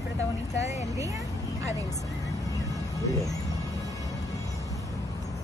el protagonista del día, Adelson. Muy bien.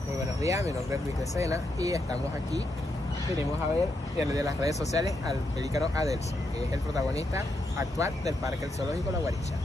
Muy buenos días, mi nombre es Luis de Sena y estamos aquí. Venimos a ver el de las redes sociales al pelícano Adelson, que es el protagonista actual del Parque Zoológico La Guaricha.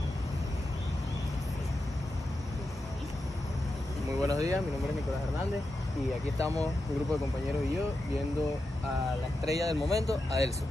Muy buenos días, mi nombre es Nicolás Hernández y aquí estamos un grupo de compañeros y yo viendo a la estrella del momento, Adelson.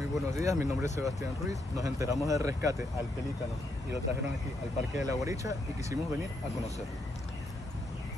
Muy buenos días, mi nombre es Sebastián Ruiz. Nos enteramos del rescate al pelícano y lo trajeron aquí al Parque de la Guaricha y quisimos venir a conocerlo.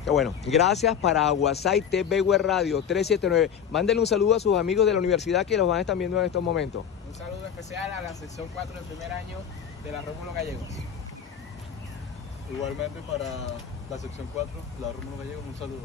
Qué bueno. Gracias para Aguasay TV Web Radio 379. Mándenle un saludo a sus amigos de la universidad que los van a estar viendo en estos momentos. Un saludo especial a la sección 4 del primer año de la Rómulo Gallegos. Igualmente para la sección 4, la Rómulo Gallegos, un saludo.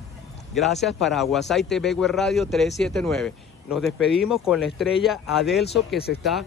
Gracias para Aguasay TV Web Radio 379. Nos despedimos con la estrella Adelso que se está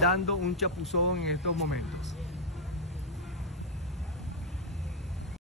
dando un chapuzón en estos momentos.